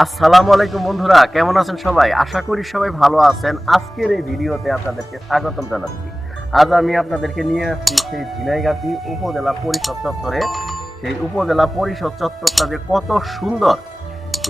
আসসালামু আলাইকুম বন্ধুরা, কেমন আছেন সবাই? আশা করি সবাই ভালো আছেন। আজকের এই ভিডিওতে আপনাদেরকে স্বাগতম জানাচ্ছি। আজ আমি আপনাদেরকে নিয়ে আসছি সেই ঝিনাইগাতি উপজেলা পরিষদ চত্বরে। সেই উপজেলা পরিষদ চত্বরটা যে কত সুন্দর,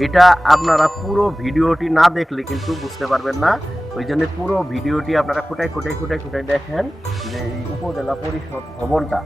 এটা আপনারা পুরো ভিডিওটি না দেখলে কিন্তু বুঝতে পারবেন না। ওই জন্য পুরো ভিডিওটি আপনারা খুঁটাই খুঁটাই খুঁটাই খুঁটাই দেখেন যে এই উপজেলা পরিষদ ভবনটা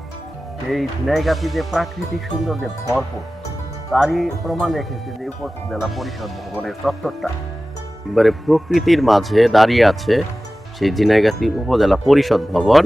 এই ঝিনাইগাতি যে প্রাকৃতিক সৌন্দর্যে ভরপুর তারই প্রমাণ রেখেছে যে উপজেলা পরিষদ ভবনের চত্বরটা এবারে প্রকৃতির মাঝে দাঁড়িয়ে আছে সেই ঝিনাইগাতি উপজেলা পরিষদ ভবন।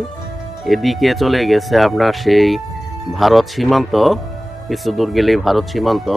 এদিকে চলে গেছে আপনার সেই ভারত সীমান্ত। কিছু দূর গেলেই ভারত সীমান্ত।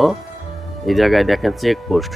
এই জায়গায় দেখেন চেকপোস্ট।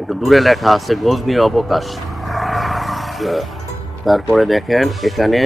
একটু দূরে লেখা আছে, গজনি অবকাশ। তারপরে দেখেন এখানে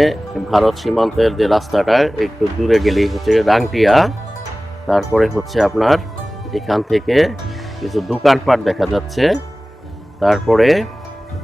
ভারত সীমান্তের যে রাস্তাটা, একটু দূরে গেলেই হচ্ছে রাংটিয়া তারপরে হচ্ছে আপনার এখান থেকে কিছু দোকানপাট দেখা যাচ্ছে। তারপরে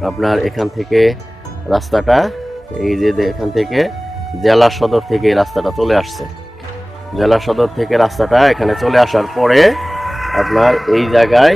আপনার এখান থেকে রাস্তাটা, এই যে এখান থেকে জেলা সদর থেকে রাস্তাটা চলে আসছে। জেলা সদর থেকে রাস্তাটা এখানে চলে আসার পরে আপনার এই জায়গায়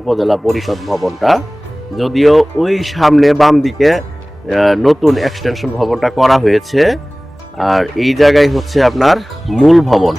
উপজেলা পরিষদ ভবনটা, যদিও ওই সামনে বাম দিকে নতুন এক্সটেনশন ভবনটা করা হয়েছে। আর এই জায়গায় হচ্ছে আপনার মূল ভবন।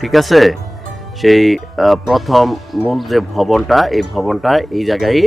ঠিক আছে? সেই প্রথম মূল যে ভবনটা, এই ভবনটা এই জায়গায়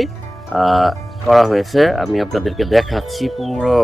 করা হয়েছে। আমি আপনাদেরকে দেখাচ্ছি পুরো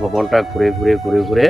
ভবনটা ঘুরে ঘুরে ঘুরে ঘুরে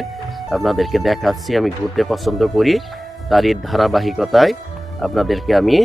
আপনাদেরকে দেখাচ্ছি। আমি ঘুরতে পছন্দ করি তারই ধারাবাহিকতায়। আপনাদেরকে আমি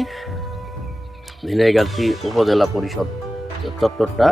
ঝিনাইগাছি উপজেলা পরিষদ চত্বরটা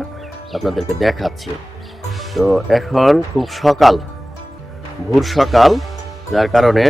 আপনাদেরকে দেখাচ্ছি। তো এখন খুব সকাল, ভোর সকাল, যার কারণে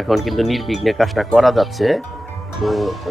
এখন কিন্তু নির্বিঘ্নে কাজটা করা যাচ্ছে। তো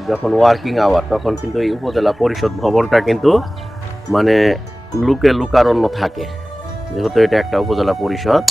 যখন ওয়ার্কিং আওয়ার তখন কিন্তু এই উপজেলা পরিষদ ভবনটা কিন্তু মানে লুকে লুকারণ্য থাকে। যেহেতু এটা একটা উপজেলা পরিষদ,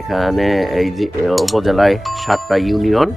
এখানে এই যে উপজেলায় সাতটা ইউনিয়ন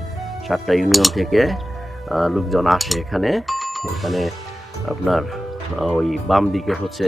সাতটা ইউনিয়ন থেকে লোকজন আসে এখানে। এখানে আপনার ওই বাম দিকে হচ্ছে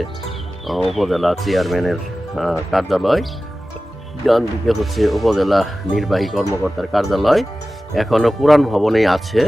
উপজেলা চেয়ারম্যানের কার্যালয়, ডান দিকে হচ্ছে উপজেলা নির্বাহী কর্মকর্তার কার্যালয়। এখনও পুরান ভবনেই আছে।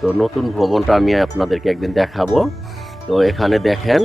তো নতুন ভবনটা আমি আপনাদেরকে একদিন দেখাবো। তো এখানে দেখেন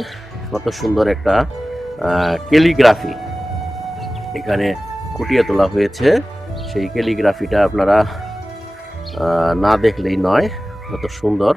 কত সুন্দর একটা ক্যালিগ্রাফি। এখানে ফুটিয়ে তোলা হয়েছে। সেই ক্যালিগ্রাফিটা আপনারা না দেখলেই নয়, কত সুন্দর।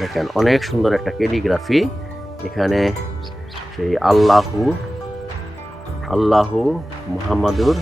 দেখেন অনেক সুন্দর একটা ক্যালিগ্রাফি। এখানে সেই আল্লাহু আল্লাহু মুহাম্মাদুর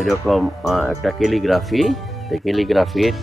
এরকম একটা ক্যালিগ্রাফি। এই ক্যালিগ্রাফির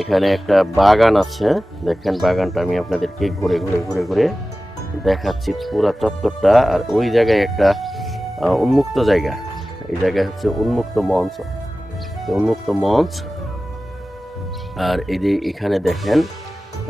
এখানে একটা বাগান আছে। দেখেন বাগানটা আমি আপনাদেরকে ঘুরে ঘুরে ঘুরে ঘুরে দেখাচ্ছি পুরা চত্বরটা। আর ওই জায়গায় একটা উন্মুক্ত জায়গা। এই জায়গায় হচ্ছে উন্মুক্ত মঞ্চ। উন্মুক্ত মঞ্চ। আর এই যে এখানে দেখেন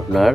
আপনার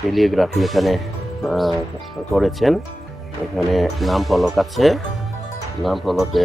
টেলিওগ্রাফি এখানে করেছেন। এখানে নাম ফলক আছে। নাম ফলকে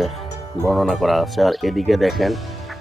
বর্ণনা করা আছে। আর এদিকে দেখেন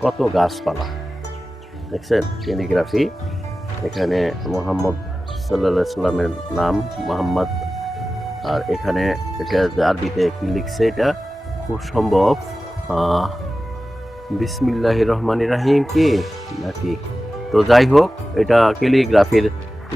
কত গাছপালা। দেখছেন টেলিগ্রাফি এখানে মোহাম্মদ সাল্লা সাল্লামের নাম মোহাম্মদ। আর এখানে এটা আরবিতে কি লিখছে এটা? খুব সম্ভব। বিসমিল্লাহ রহমান রাহিম কি? নাকি? তো যাই হোক, এটা ক্যালিগ্রাফির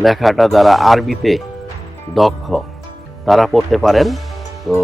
লেখাটা যারা আরবিতে দক্ষ, তারা পড়তে পারেন। তো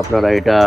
আপনারা এটা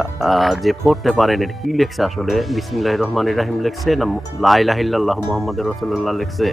যে পড়তে পারেন, এটা কি লেখছে আসলে? বিসমিল্লাহ রহমান রাহিম লিখছে না লাইলাহিল্লাহ মোহাম্মদ রসুল্লাহ লিখছে?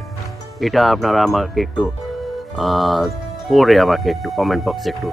এটা আপনারা আমাকে একটু পড়ে আমাকে একটু কমেন্ট বক্সে একটু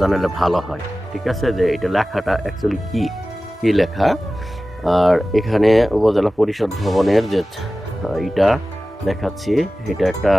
জানালে ভালো হয়। ঠিক আছে? যে এটা লেখাটা অ্যাকচুয়ালি কি? কি লেখা? আর এখানে উপজেলা পরিষদ ভবনের যে এটা দেখাচ্ছি। এটা একটা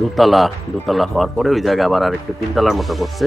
দুতলা দুতলা হওয়ার পরে ওই জায়গায় আবার আর একটু তিনতলার মতো করছে।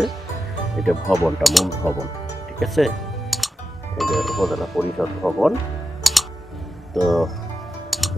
এটা ভবনটা, মূল ভবন, ঠিক আছে? এটা উপজেলা পরিষদ ভবন। তো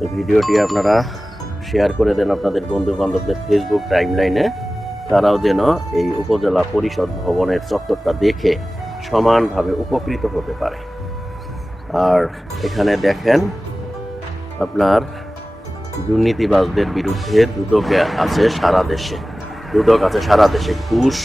এই ভিডিওটি আপনারা শেয়ার করে দেন আপনাদের বন্ধু বান্ধবদের ফেসবুক টাইমলাইনে তারাও যেন এই উপজেলা পরিষদ ভবনের চত্বরটা দেখে সমানভাবে উপকৃত হতে পারে। আর এখানে দেখেন আপনার দুর্নীতিবাজদের বিরুদ্ধে দুদকে আছে সারা দেশে। দুদক আছে সারা দেশে ঘুষ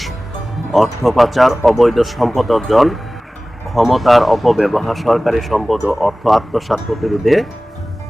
অর্থ পাচার অবৈধ সম্পদ অর্জন, ক্ষমতার অপব্যবহার, সরকারি সম্পদ ও অর্থ আত্মসাৎ প্রতিরোধে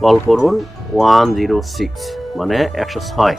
কল করুন ওয়ান জিরো সিক্স মানে একশো ছয়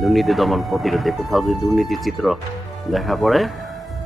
দুর্নীতি দমন প্রতিরোধে। কোথাও যদি দুর্নীতির চিত্র দেখা পড়ে,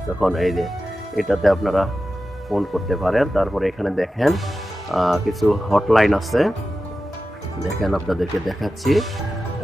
তখন এই যে এটাতে আপনারা ফোন করতে পারেন। তারপরে এখানে দেখেন কিছু হটলাইন আছে। দেখেন আপনাদেরকে দেখাচ্ছি।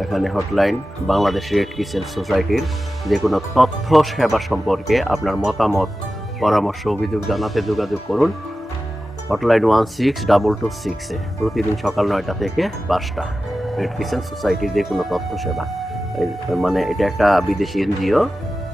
এখানে হটলাইন, বাংলাদেশ রেড কিচেন সোসাইটির যে কোনো তথ্য সেবা সম্পর্কে আপনার মতামত, পরামর্শ, অভিযোগ জানাতে যোগাযোগ করুন। Hotline one six double two সিক্সে প্রতিদিন সকাল নয়টা থেকে পাঁচটা। রেড কিচেন সোসাইটির যে কোনো তথ্য সেবা। মানে এটা একটা বিদেশি এনজিও।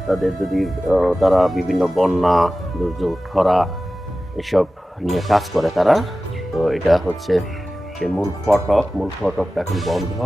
তাদের যদি তারা বিভিন্ন বন্যা, দুর্যোগ, খরা এসব নিয়ে কাজ করে তারা। তো এটা হচ্ছে যে মূল ফটক। মূল ফটকটা এখন বন্ধ।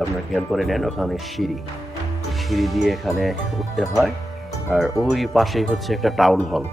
আপনারা খেয়াল করে নেন, ওখানে সিঁড়ি। সিঁড়ি দিয়ে এখানে উঠতে হয়। আর ওই পাশেই হচ্ছে একটা টাউন হল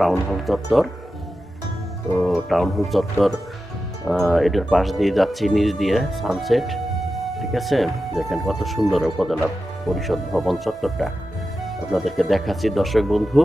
টাউন হল চত্বর। তো টাউন হল চত্বর এটার পাশ দিয়ে যাচ্ছি নিচ দিয়ে সানসেট ঠিক আছে? দেখেন কত সুন্দর উপজেলা পরিষদ ভবন চত্বরটা। আপনাদেরকে দেখাচ্ছি, দর্শক বন্ধু,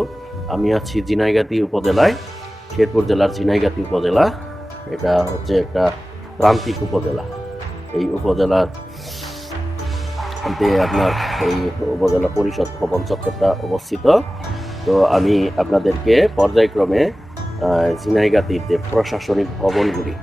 আমি আছি ঝিনাইগাতি উপজেলায়, শেরপুর জেলার ঝিনাইগাতি উপজেলা। এটা হচ্ছে একটা প্রান্তিক উপজেলা। এই উপজেলার তে আপনার এই উপজেলা পরিষদ ভবন চত্বরটা অবস্থিত। তো আমি আপনাদেরকে পর্যায়ক্রমে ঝিনাইগাতির যে প্রশাসনিক ভবনগুলি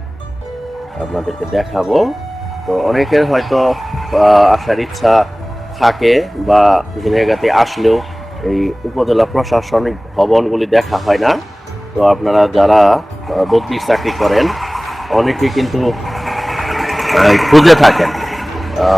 আপনাদেরকে দেখাবো। তো অনেকের হয়তো আসার ইচ্ছা থাকে বা ঝিনাইগাতি আসলেও এই উপজেলা প্রশাসনিক ভবনগুলি দেখা হয় না। তো আপনারা যারা আহ, বদ্রির চাকরি করেন অনেকে কিন্তু খুঁজে থাকেন।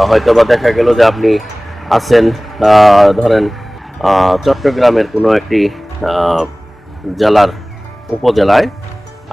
হয়তো বা দেখা গেল যে আপনি আছেন ধরেন চট্টগ্রামের কোনো একটি জেলার উপজেলায়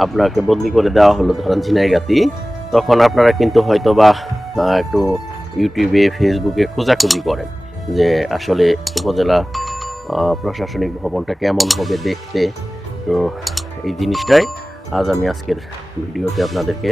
আপনাকে বদলি করে দেওয়া হলো, ধরেন ঝিনাইগাতি। তখন আপনারা কিন্তু হয়তো বা একটু ইউটিউবে, ফেসবুকে খোঁজাখুঁজি করেন যে আসলে উপজেলা প্রশাসনিক ভবনটা কেমন হবে দেখতে। তো এই জিনিসটাই আজ আমি আজকের ভিডিওতে আপনাদেরকে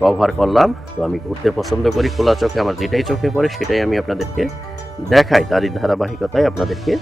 কভার করলাম। তো আমি ঘুরতে পছন্দ করি, খোলা চোখে, আমার যেটাই চোখে পড়ে সেটাই আমি আপনাদেরকে দেখাই। তারই ধারাবাহিকতায় আপনাদেরকে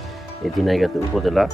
এই দিনাইগাতি উপজেলা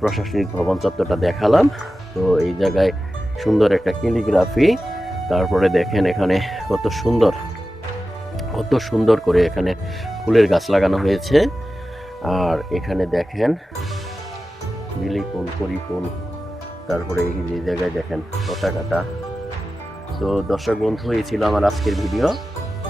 প্রশাসনিক ভবন চত্বরটা দেখালাম। তো এই জায়গায় সুন্দর একটা ক্যালিগ্রাফি তারপরে দেখেন এখানে কত সুন্দর কত সুন্দর করে এখানে ফুলের গাছ লাগানো হয়েছে। আর এখানে দেখেন লিলি ফুল তারপরে এই জায়গায় দেখেন পতাকাটা। তো দর্শক বন্ধু, এই ছিল আমার আজকের ভিডিও।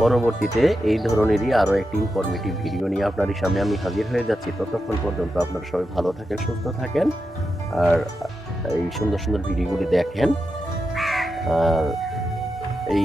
পরবর্তীতে এই ধরনেরই আরও একটি ইনফরমেটিভ ভিডিও নিয়ে আপনারই সামনে আমি হাজির হয়ে যাচ্ছি। ততক্ষণ পর্যন্ত আপনারা সবাই ভালো থাকেন, সুস্থ থাকেন। আর এই সুন্দর সুন্দর ভিডিওগুলি দেখেন। আর এই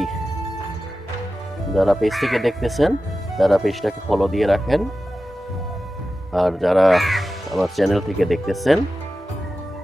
যারা পেজ থেকে দেখতেছেন, তারা পেজটাকে ফলো দিয়ে রাখেন। আর যারা আমার চ্যানেল থেকে দেখতেছেন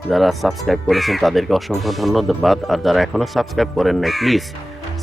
যারা সাবস্ক্রাইব করেছেন, তাদেরকে অসংখ্য ধন্যবাদ। আর যারা এখনও সাবস্ক্রাইব করেন নাই প্লিজ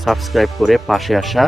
সাবস্ক্রাইব করে পাশে আসা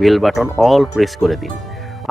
বেল বাটন অল প্রেস করে দিন।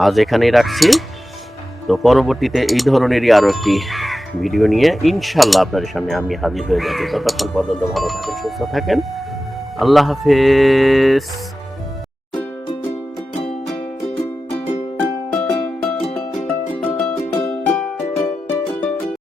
আজ এখানেই রাখছি। তো পরবর্তীতে এই ধরনেরই আরও একটি ভিডিও নিয়ে ইনশাল্লাহ আপনাদের সামনে আমি হাজির হয়ে যাচ্ছি ততক্ষণ পর্যন্ত ভালো থাকেন, সুস্থ থাকেন। আল্লাহ হাফেজ।